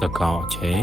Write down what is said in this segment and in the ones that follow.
တကောင်အချိန်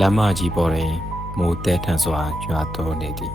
လမ်းမကြီးပေါ်တွင်မိုးတဲထန်စွာရွာတော်နေသည်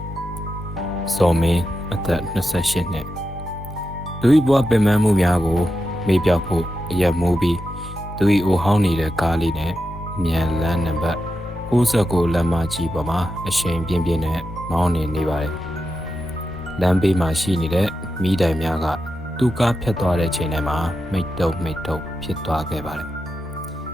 စော်မင်းအသက်28နှစ်သူ၏ဘဝပင်ပန်းမှုများကို မေ့ပြောက်ဖို့အရက်မိုးပြီးသူ၏အိုဟောင်းနေတဲ့ကားလေးနဲ့မြန်လန်းနံပါတ်69လမ်းမကြီးပေါ်မှာအရှိန်ပြင်းပြင်းနဲ့မောင်းနေနေပါတယ်လမ်းဘေးမှာရှိနေတဲ့မိတိုင်များကသူ့ကားဖြတ်သွားတဲ့ချိန်တိုင်းမှာမိတ်တုပ်မိတ်တုပ်ဖြစ်သွားခဲ့ပါတယ်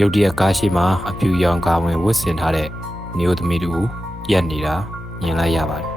ရုတ်တရက်ကားရှိမှာအဖြူရောင်ကာဝင်ဝတ်ဆင်ထားတဲ့မျိုးသမီးတူရက်နေတာမြင်လိုက်ရပါတယ်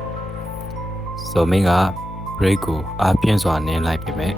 ဇော်မင်းကဘရိတ်ကိုအားပြင်းစွာနင်းလိုက်ပေမဲ့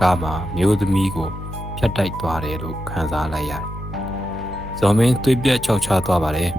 ကားမှာမျိုးသမီးကိုဖြတ်တိုက်သွားတယ်လို့ခံစားလိုက်ရတယ်ဇော်မင်းသွေးပြတ်ချောက်ချသွားပါတယ်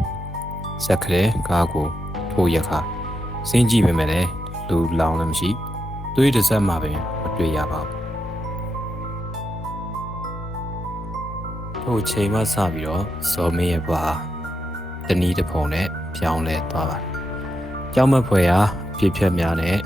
စက်ကလေးကားကိုထိုးရက်ခါစင်းကြည့်ပေမဲ့လည်းလူလောင်လည်းမရှိသွေးတစ်စက်မှပင်မတွေ့ရပါဘူး ထိုချိန်မှစပြီးတော့ဇော်မင်းရဲ့ဘွားတနီးတစ်ဖုံနဲ့ပြောင်းလဲသွားပါတယ်ကြောက်မက်ဖွယ်ရာပြည့်ဖြတ်များနဲ့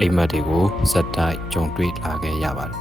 အိမ်မက်တွေကိုဇက်တိုက်ကြုံတွေ့လာခဲ့ရပါတယ်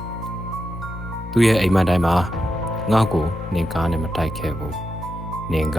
သူရဲ့အိမ်မက်တိုင်းမှာငါ့ကိုနင်ကားနဲ့မတိုက်ခဲ့ဘူးနင်က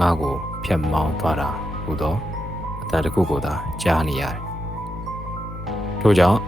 ငါ့ကိုဖြတ်မောင်းသွားတာဟူသောအတန်တစ်ခုကိုသာကြားနေရတယ်ထို့ကြောင့်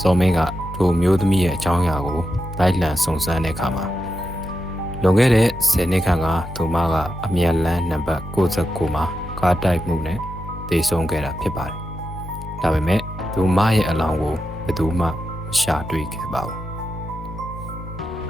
ဇော်မင်းကထိုမျိုးသမီးရဲ့အကြောင်းအရာကိုလိုက်လံစုံစမ်းတဲ့အခါမှာ လွန်ခဲ့တဲ့10နှစ်ခန့်ကသူမကအမြဲလန်းနံပါတ်69မှာကားတိုက်မှုနဲ့တည်ဆုံခဲ့တာဖြစ်ပါတယ်။ဒါပေမဲ့သူမရဲ့အလောင်းကိုဘယ်သူမှမရှာတွေ့ခဲ့ပါဘူး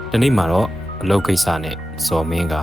။ဒီနေ့မှာတော့အလုပ်ကိစ္စနဲ့ဇော်မင်းက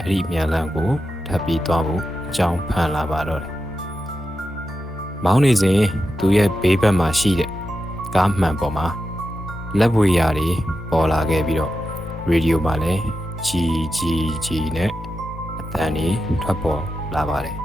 အဲ့ဒီအမြဲလန်းကိုထပ်ပြီးသွားဖို့အကြောင်းဖန်လာပါတော့တယ်။မောင်းနေစဉ်သူရဲ့ဘေးဘက်မှာရှိတဲ့ကားမှန်ပေါ်မှာလက်ဝေရာတွေပေါ်လာခဲ့ပြီးတော့ရေဒီယိုမှာလည်း ကြီးကြီးကြီးနဲ့အတန်တွေထွက်ပေါ်လာပါတယ်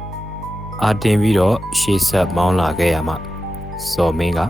။အာတင်ပြီးတော့ရှေ့ဆက်မောင်းလာခဲ့ရမှစော်မင်းက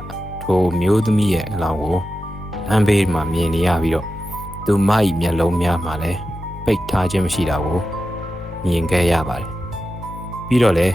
ထိုမျိုးသမီးရဲ့အလောင်းကိုလမ်းဘေးမှာမြင်နေရပြီးတော့သူမ၏မျက်လုံးများမှာလည်းပိတ်ထားခြင်းမရှိတာကိုမြင်ခဲ့ရပါတယ်။ပြီးတော့လေ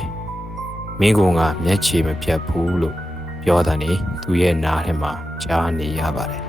မင်းကငါမျက်ခြေမပြတ်ဘူးလို့ပြောတာနေသူရဲ့နားထဲမှာကြားနေရပါတယ်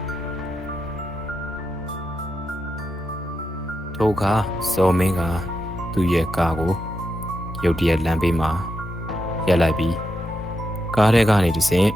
ထိုအခါစော်မင်းကသူ့ရဲ့ကားကိုရုတ်တရက်လမ်းဘေးမှာရပ်လိုက်ပြီးကားထဲကနေတစ်ဆင့်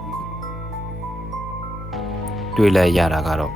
တွေ့လိုက်ရတာကတော့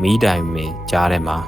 မီးတိုင်မင်ကြားထဲမှာ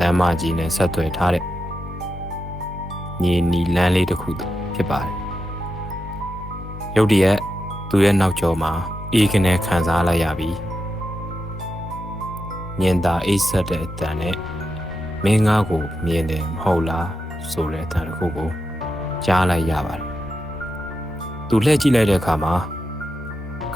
လမ်းမကြီးနဲ့ဆက်သွယ်ထားတဲ့ညီနီလမ်းလေးတစ်ခုဖြစ်ပါတယ်ရုတ်တရက်သူ့ရဲ့နောက်ကျောမှာအေးကနေခံစားလိုက်ရပြီးညင်သာအိတ်ဆက်တဲ့အတန်နဲ့ မင်းငါးကိုမြင်တယ်မဟုတ်လားဆိုတဲ့အတန်တစ်ခုကိုကြားလိုက်ရပါတယ်။သူလှည့်ကြည့်လိုက်တဲ့အခါမှာ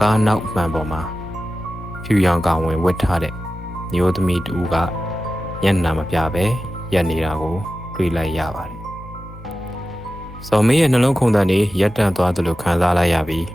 ကားနောက်မှန်ပေါ်မှာဖြူရောင်ကောင်ဝင်ဝတ်ထားတဲ့မျိုးသမီးတူကညံ့နာမပြပဲရက်နေတာကိုတွေ့လိုက်ရပါတယ်။ဇော်မင်းရဲ့နှလုံးခုန်တန်တွေရက်တန့်သွားသလိုခံစားလိုက်ရပြီး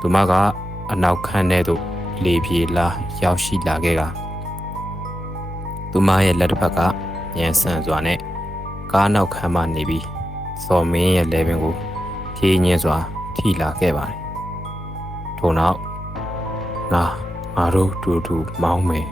သူမကအနောက်ခန်းထဲသို့လေပြေလာရောက်ရှိလာခဲ့က သူမရဲ့လက်တစ်ဖက်ကညံဆန်စွာနဲ့ကားနောက်ခန်းမှနေပြီးစော်မင်းရဲ့လေပင်ကိုဖြေးညင်းစွာထိလာခဲ့ပါတယ်။ထို့နောက်ငါငါတို့တူတူမောင်းမယ်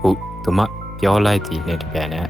ဟုသူမပြောလိုက်သည်နဲ့တပြိုင်နက်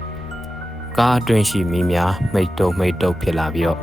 ကားအတွင်းရှိမိများမိတ်တုံမိတ်တုံဖြစ်လာပြီးတော့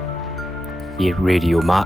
ဒီရေဒီယိုမှ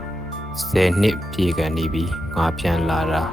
10နှစ်ပြေကန်နေပြီးငါပြန်လာတာ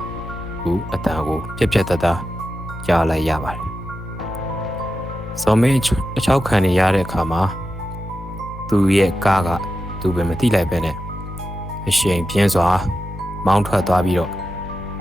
ဟုအတန်ကိုပြက်ပြက်တသားကြားလိုက်ရပါတယ်။ ဇော်မင်းအချောက်ခံနေရတဲ့အခါမှာသူရဲ့ကားကသူပဲမသိလိုက်ပဲနဲ့အရှိန်ပြင်းစွာ မောင်းထွက်သွားပြီးတော့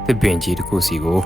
တစ်ပင်ကြီးတစ်ခုစီကို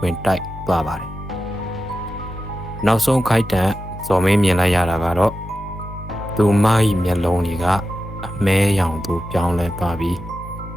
ဝင်တိုက်သွားပါတယ်။နောက်ဆုံးခိုက်တန်ဇော်မင်းမြင်လိုက်ရတာကတော့သူမ၏မျက်လုံးတွေကအမဲရောင်သို့ပြောင်းလဲသွားပြီး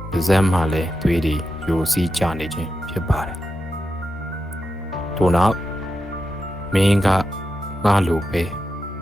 ပါးစပ်မှလည်းသွေးတွေယိုစီးကျနေခြင်းဖြစ်ပါတယ်။ထို့နောက် မင်းကငါလိုပဲ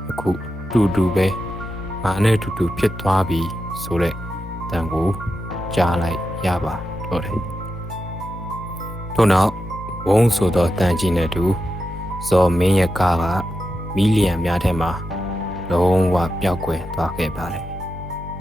အခုတူတူပဲငါနဲ့တူတူဖြစ်သွားပြီဆိုတဲ့တန်ကိုကြားလိုက်ရပါတော့တယ်။ထို့နောက်ဝုန်းဆိုတော့တန်ကြီးနဲ့တူဇော်မင်းရဲ့ကားကမီလီယံများထဲမှာလုံးဝပျောက်ကွယ်သွားခဲ့ပါတယ်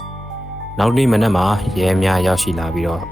။နောက်နေ့မနက်မှာရဲများရောက်ရှိလာပြီးတော့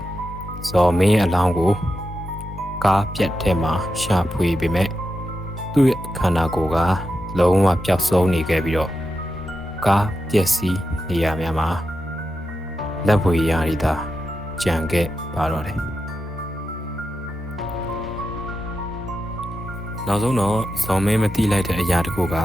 ဇော်မင်းရဲ့အလောင်းကိုကားပြက်ထဲမှာရှာဖွေပေမဲ့ သူ့ရဲ့ခန္ဓာကိုယ်ကလုံးဝပျောက်ဆုံးနေခဲ့ပြီးတော့ကားပျက်စီးနေရများမှာလက်ပွေရာရီသာကြံခဲ့ပါတော့တယ်နောက်ဆုံးတော့ဇော်မင်းမတိလိုက်တဲ့အရာတစ်ခုက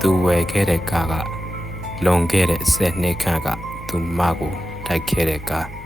သူဝယ်ခဲ့တဲ့ကားကလွန်ခဲ့တဲ့10နှစ်ခန့်ကသူမကိုတိုက်ခဲ့တဲ့ကား